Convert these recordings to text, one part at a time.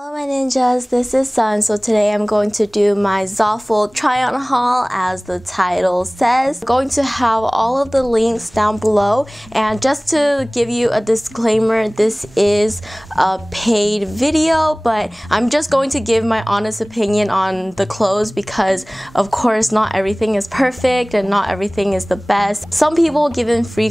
Hello my ninjas, this is Sun. So today I'm going to do my Zaful try on haul as the title says. I'm going to have all of the links down below and just to give you a disclaimer, this is a paid video but I'm just going to give my honest opinion on the clothes because of course not everything is perfect and not everything is the best. Some people given free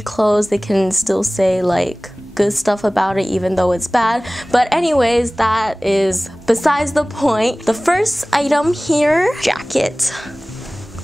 clothes they can still say like good stuff about it even though it's bad. But anyways, that is besides the point. The first item here, jacket.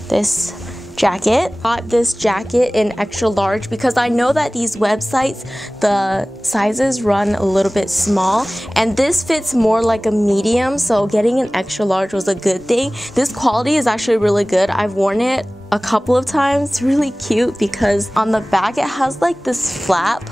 This jacket. Got this jacket in extra large because I know that these websites, the sizes run a little bit small and this fits more like a medium so getting an extra large was a good thing. This quality is actually really good. I've worn it a couple of times. Really cute because on the back it has like this flap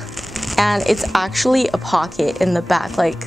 and it's actually a pocket in the back like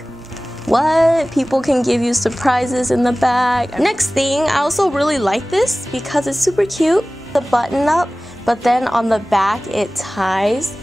what? People can give you surprises in the back. Next thing i also really like this because it's super cute the button up but then on the back it ties.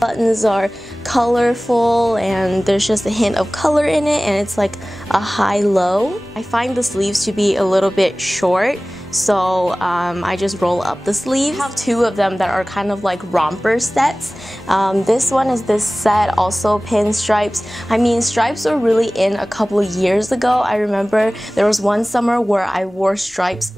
Buttons are colorful and there's just a hint of color in it and it's like a high low i find the sleeves to be a little bit short so um, I just roll up the sleeves. I have two of them that are kind of like romper sets. Um, this one is this set, also pinstripes. I mean, stripes were really in a couple of years ago. I remember there was one summer where I wore stripes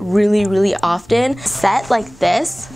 really, really often. Set like this,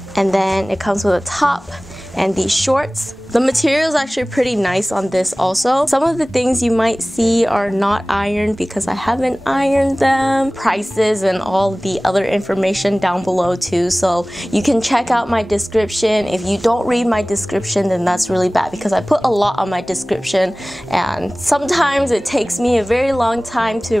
and then it comes with a top and these shorts the material is actually pretty nice on this also. Some of the things you might see are not ironed because I haven't ironed them. Prices and all the other information down below too. So you can check out my description. If you don't read my description, then that's really bad because I put a lot on my description and sometimes it takes me a very long time to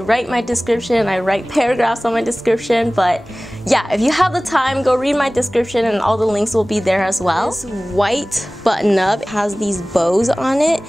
write my description. I write paragraphs on my description, but yeah, if you have the time, go read my description and all the links will be there as well. This white button up it has these bows on it.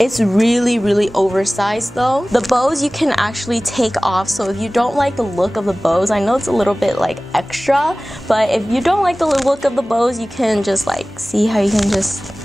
It's really, really oversized though. The bows you can actually take off, so if you don't like the look of the bows, I know it's a little bit like extra, but if you don't like the look of the bows, you can just like, see how you can just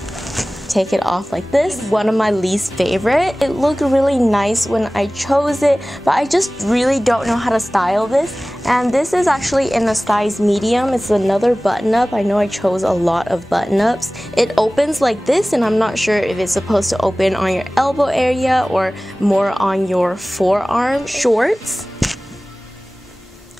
take it off like this. One of my least favorite. It looked really nice when I chose it, but I just really don't know how to style this. And this is actually in a size medium. It's another button up. I know I chose a lot of button ups. It opens like this and I'm not sure if it's supposed to open on your elbow area or more on your forearm. Shorts.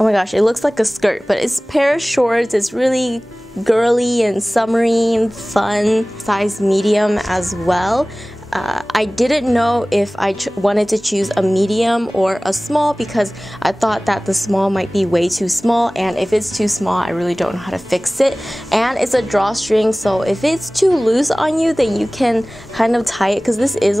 Oh my gosh, it looks like a skirt, but it's pair of shorts. It's really girly and summery and fun, size medium as well. Uh, I didn't know if I wanted to choose a medium or a small because I thought that the small might be way too small and if it's too small I really don't know how to fix it and it's a drawstring so if it's too loose on you then you can kind of tie it because this is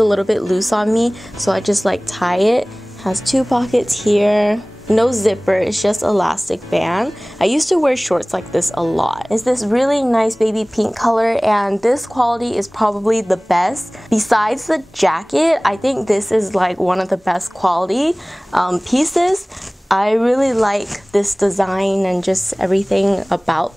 a little bit loose on me so I just like tie it has two pockets here no zipper, it's just elastic band. I used to wear shorts like this a lot. It's this really nice baby pink color and this quality is probably the best. Besides the jacket, I think this is like one of the best quality um, pieces. I really like this design and just everything about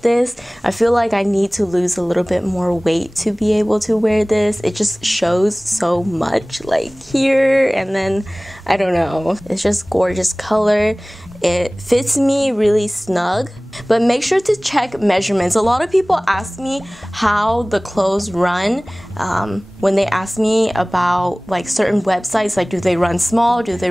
this. I feel like I need to lose a little bit more weight to be able to wear this. It just shows so much like here and then I don't know. It's just gorgeous color. It fits me really snug but make sure to check measurements. A lot of people ask me how the clothes run um, when they ask me about like certain websites, like do they run small, do they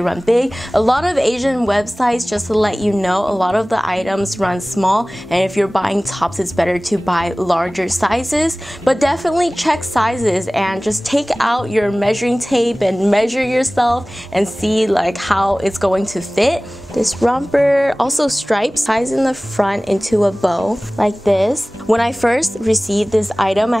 run big? A lot of Asian websites, just to let you know, a lot of the items run small and if you're buying tops, it's better to buy larger sizes. But definitely check sizes and just take out your measuring tape and measure yourself and see like how it's going to fit. This romper, also stripes, ties in the front into a bow like this. When I first received this item, I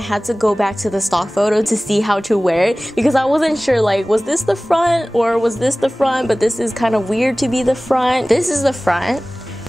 had to go back to the stock photo to see how to wear it because I wasn't sure like was this the front or was this the front but this is kind of weird to be the front. This is the front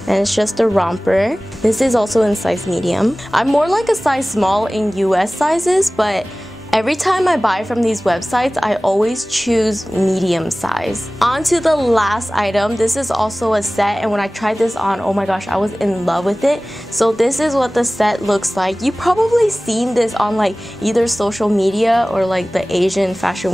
and it's just a romper. This is also in size medium. I'm more like a size small in US sizes but Every time I buy from these websites, I always choose medium size. On to the last item. This is also a set and when I tried this on, oh my gosh, I was in love with it. So this is what the set looks like. You probably seen this on like either social media or like the Asian fashion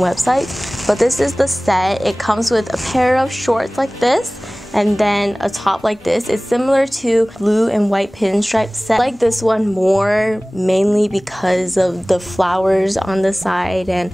websites. But this is the set. It comes with a pair of shorts like this and then a top like this. It's similar to blue and white pinstripe set. I like this one more mainly because of the flowers on the side and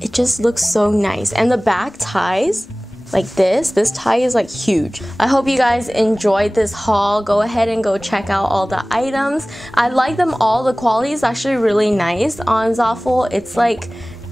it just looks so nice. And the back ties like this. This tie is like huge. I hope you guys enjoyed this haul. Go ahead and go check out all the items. I like them all. The quality is actually really nice on Zaful. It's like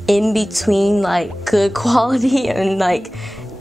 in between like good quality and like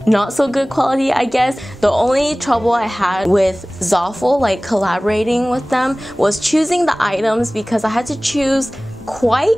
not so good quality, I guess. The only trouble I had with Zaful, like collaborating with them, was choosing the items because I had to choose quite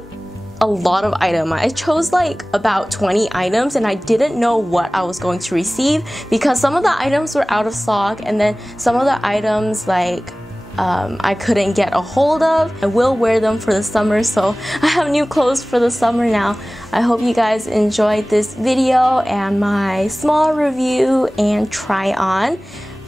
a lot of items. I chose like about 20 items and I didn't know what I was going to receive because some of the items were out of stock and then some of the items like um, I couldn't get a hold of. I will wear them for the summer so I have new clothes for the summer now. I hope you guys enjoyed this video and my small review and try on.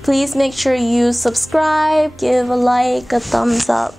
Please make sure you subscribe, give a like, a thumbs up.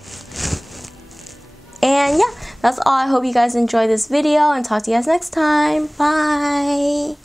And yeah, that's all. I hope you guys enjoyed this video and talk to you guys next time. Bye.